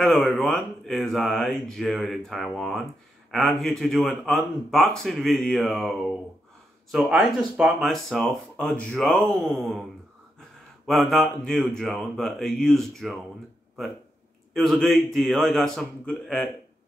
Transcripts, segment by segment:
Hello everyone, it is I, Jerid in Taiwan, and I'm here to do an unboxing video. So I just bought myself a drone. Well, not new drone, but a used drone. But it was a great deal. I got some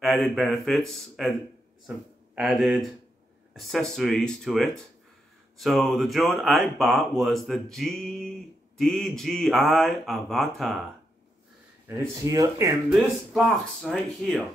added benefits and some added accessories to it. So the drone I bought was the G DJI Avata. And it's here in this box right here.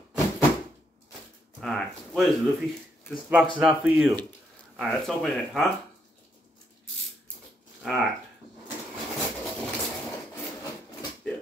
Alright, what is it, Luffy? This box is not for you. Alright, let's open it, huh? Alright. Yeah.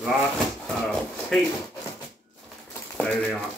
Lots of tape. There they are.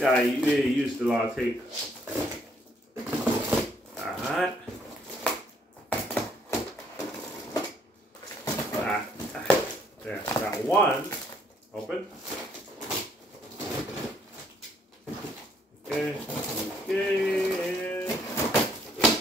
Yeah, you really used a lot of tape. Alright. There, got one. Open. Okay, okay.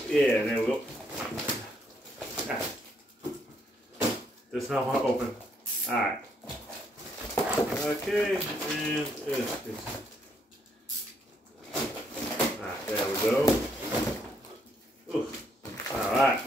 Yeah, there we go. Ah. Does not want to open. Alright. Okay, and uh, ah, there we go. Ooh. Alright.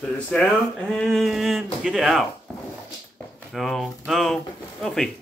Put this down and get it out. No, no. Opie,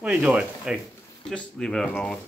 what are you doing? Hey, just leave it alone.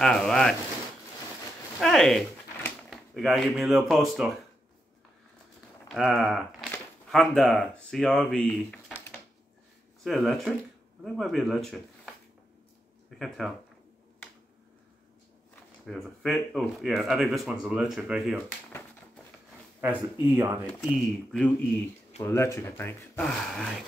Alright. Hey! They gotta give me a little poster. Ah, Honda CRV. Is it electric? I think it might be electric. I can't tell. We have a fit. Oh, yeah, I think this one's electric right here. Has an E on it. E, blue E for electric, I think. Alright.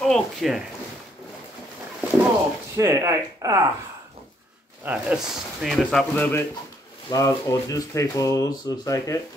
Okay. Okay. I, ah. Alright, let's clean this up a little bit. A lot of old newspapers, looks like it.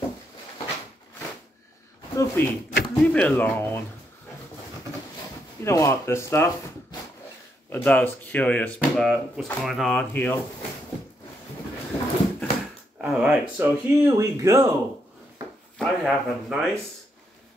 Goofy, leave it alone. You don't want this stuff. But I was curious about what's going on here. Alright, so here we go. I have a nice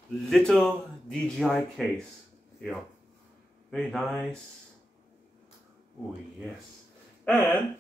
little DJI case here. Very nice. Oh, yes. And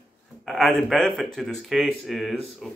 added benefit to this case is, oh,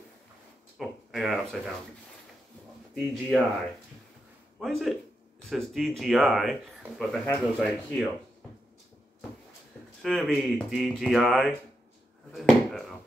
oh I got it upside down. DGI. Why is it, it says DGI, but the handle's here. Should it be DGI? I don't know.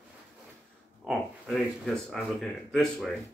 Oh, I think it's because I'm looking at it this way.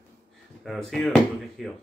That was here, I'm looking here.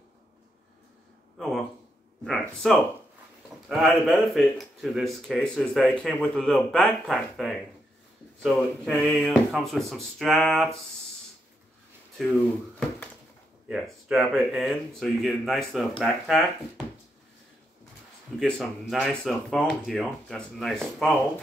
Oh well. Alright, so uh, added benefit to this case is that it came with a little backpack thing. So it came, comes with some straps to, yeah, strap it in. So you get a nice little backpack. You get some nice little foam here. Got some nice foam.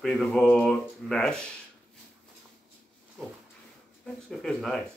Breathable mesh. Oh, actually feels nice.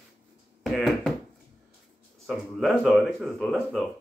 And some leather. I think this is leather.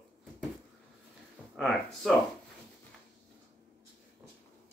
Alright, so.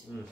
Mm.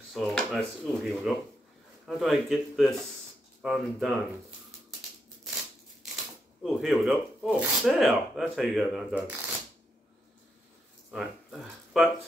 So let's, ooh, here we go. How do I get this undone? Oh, here we go. Oh, there! That's how you get it undone. Alright, but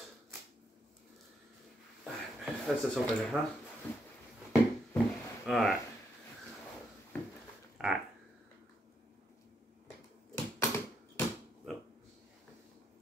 let's just it, huh? Alright.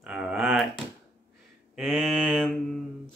Alright. And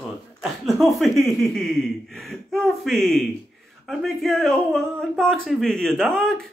oh, Luffy, Luffy, I'm making an oh, unboxing video, dog.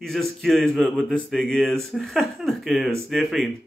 He's just curious about what this thing is. Look at him sniffing.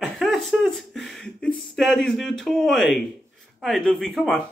it's Daddy's new toy. All right, Luffy, come on. All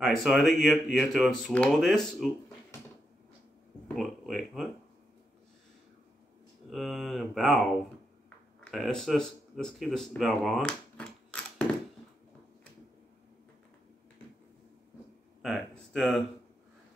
right, so I think you have, you have to unswallow this. Ooh. Wait, what? uh, valve. Okay, let's just let's keep this valve on. Still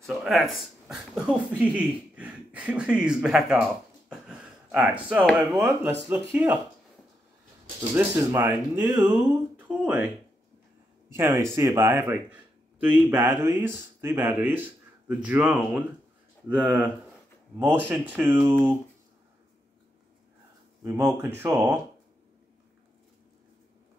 so that's Luffy. Please back off. Alright, so everyone, let's look here. So this is my new toy. You can't really see it, but I have like three batteries, three batteries, the drone, the motion to remote control.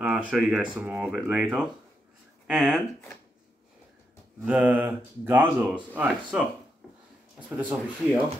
I'll show you guys some more of it later. And the goggles. Alright, so let's put this over here.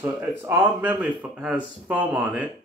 So it's all memory has foam on it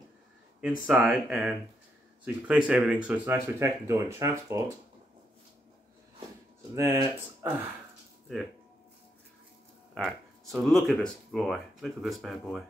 inside and so you can place everything so it's nice protected during transport. So that's ah, yeah. Alright, so look at this boy. Look at this bad boy.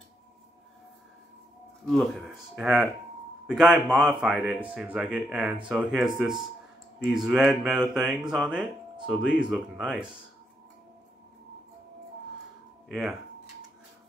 Look at this. It had the guy modified it, it seems like it, and so here's this these red metal things on it. So these look nice. Yeah.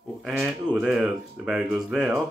Oh, and oh, there the battery goes there.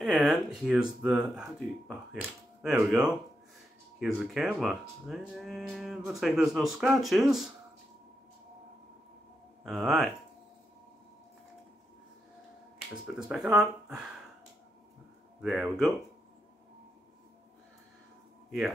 And here's the how do you oh yeah. There we go. Here's the camera. And looks like there's no scratches. Alright. Let's put this back on. There we go. Yeah.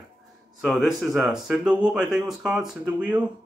So this is a cinewhoop, I think it was called, cinder wheel.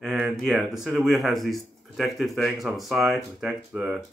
And yeah, the cinder wheel has these protective things on the side to protect the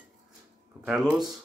propellers.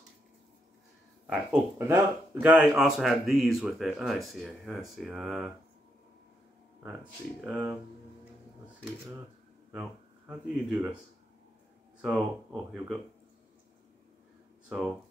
Alright, oh, another guy also had these with it. Oh, I see, I see, uh, let's see, um, let's see, uh, no, how do you do this? So, oh, here we go. So,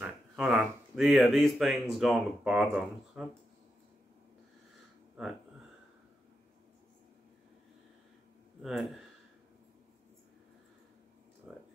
Right, hold on. The, uh, these things go on the bottom. Right. Right,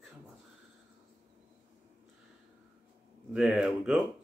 come on. There we go.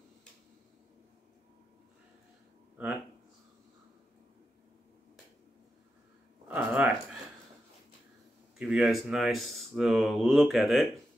Alright. Alright. Give you guys a nice little look at it.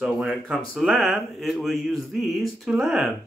So when it comes to land, it will use these to land,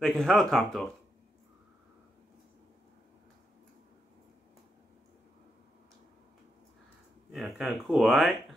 like a helicopter. Yeah, kind of cool, right?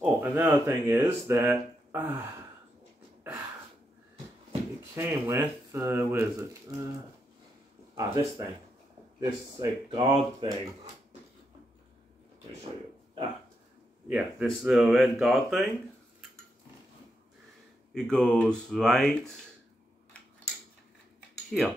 Oh, another thing is that uh, it came with, uh, what is it? Uh, ah, this thing. This, like, guard thing. Let me show you. Ah, yeah, this little red guard thing it goes right here.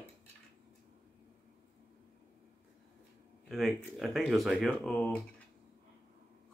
I think I think it goes right here. Oh,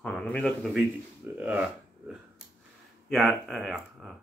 hold on. Let me look at the video. Uh, yeah, uh, yeah. Uh,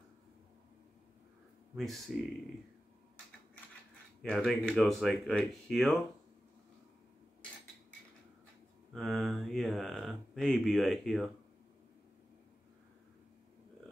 let me see. Yeah, I think it goes like right here. Uh, yeah, maybe right here.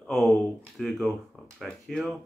Oh, did it go back here?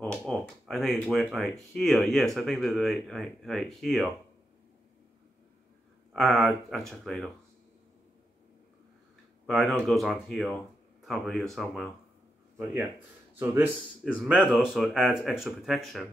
Oh, oh, I think it went right here. Yes, I think that right, right, right here. I, I'll check later. But I know it goes on here, top of here somewhere. But yeah, so this is metal, so it adds extra protection.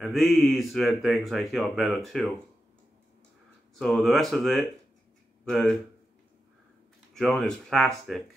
And these red things right here are metal too. So the rest of it, the drone is plastic.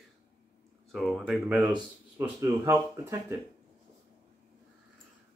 So I think the metal is supposed to help protect it.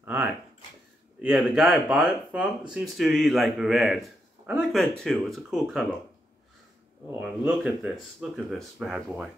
Alright. Yeah, the guy I bought it from seems to be like red. I like red too. It's a cool color. Oh, and look at this. Look at this bad boy.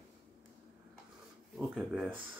Look at this.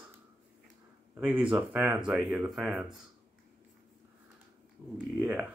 I think these are fans right here, the fans. Ooh, yeah.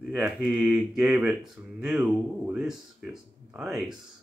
Yeah, he gave it some new. Ooh, this feels nice.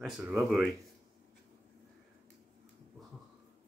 Nice and rubbery.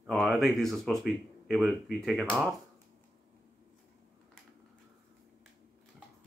Oh, I think these are supposed to be able to be taken off.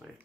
Wait.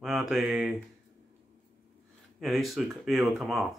Why don't they... Yeah, these should be able to come off.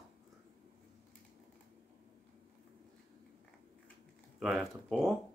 Do I have to pull?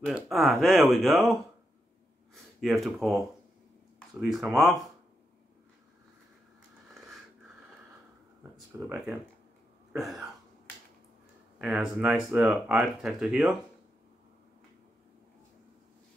There. Ah, there we go. You have to pull. So these come off. Let's put it back in. And has a nice little eye protector here.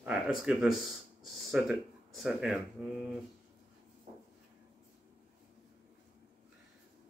Alright, let's get this set it set in. Mm.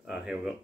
Uh, here we go.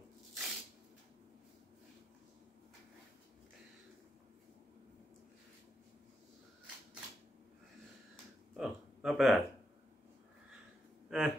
Oh, not bad. Eh,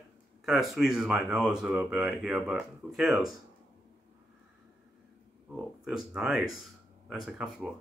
kind of squeezes my nose a little bit right here, but who cares? Oh, feels nice. Nice and comfortable.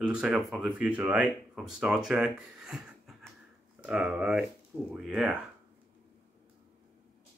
It looks like I'm from the future, right? From Star Trek. Alright. Oh, yeah.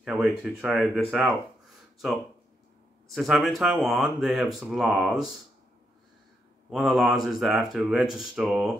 Can't wait to try this out. So, since I'm in Taiwan, they have some laws. One of the laws is that I have to register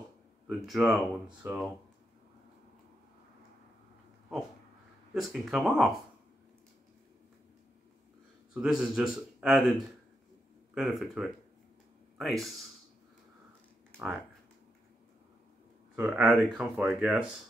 the drone, so... Oh, this can come off. So this is just added benefit to it. Nice. Alright. So added comfort, I guess.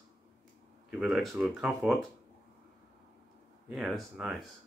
Give it extra little comfort. Yeah, that's nice.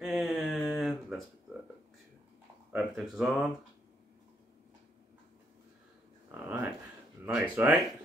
And let's put that light protectors on. Alright, nice, right?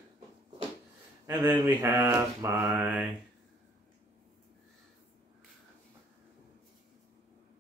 And then we have my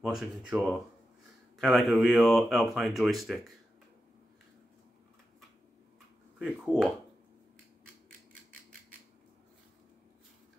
motion control. Kind of like a real Alpine joystick. Pretty cool.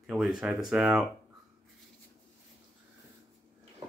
Can't wait to try this out.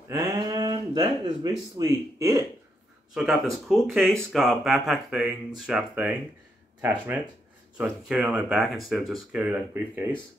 And that is basically it. So I got this cool case, got backpack thing, strap thing, attachment, so I can carry on my back instead of just carry like a briefcase.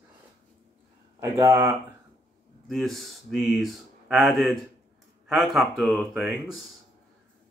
I got this these added helicopter things.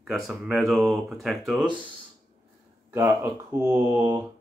Got some metal protectors. Got a cool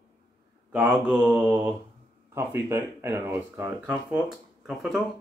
goggle comfy thing. I don't know what's called. Comfort? Comforter?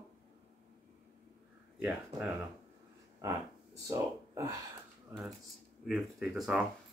Yeah, I don't know. Alright, so uh, we have to take this off.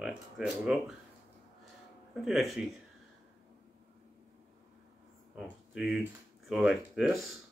Right, there we go. How do you actually... Oh, do you go like this?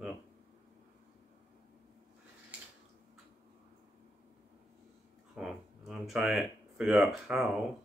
No. On. I'm trying to figure out how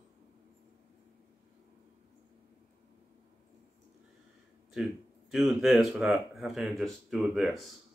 to do this without having to just do this.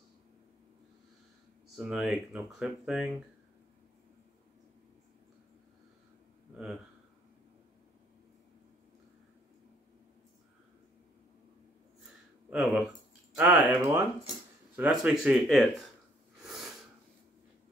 So like no clip thing. Uh. Oh well. Alright everyone. So that's basically it.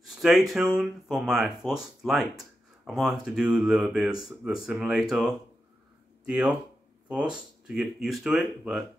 Stay tuned for my first flight. I'm gonna have to do a little bit of the simulator deal first to get used to it, but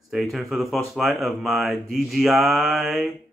stay tuned for the first flight of my DJI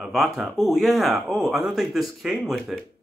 Avata. Oh, yeah. Oh, I don't think this came with it.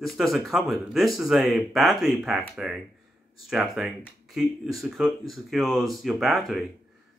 This doesn't come with it. This is a battery pack thing, strap thing. It secures your battery.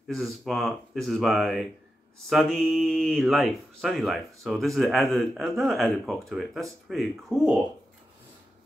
This is by, this is by Sunnylife. Sunny Life. So this is added another added perk to it. That's pretty cool.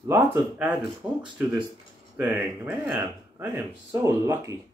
Lots of added perks to this thing. Man, I am so lucky.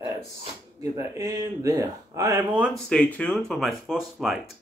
Let's get that in there. Alright everyone, stay tuned for my first flight.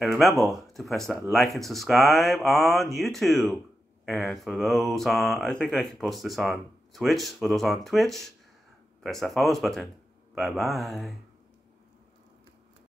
And remember to press that like and subscribe on YouTube. And for those on, I think I can post this on Twitch. For those on Twitch, press that follows button. Bye bye.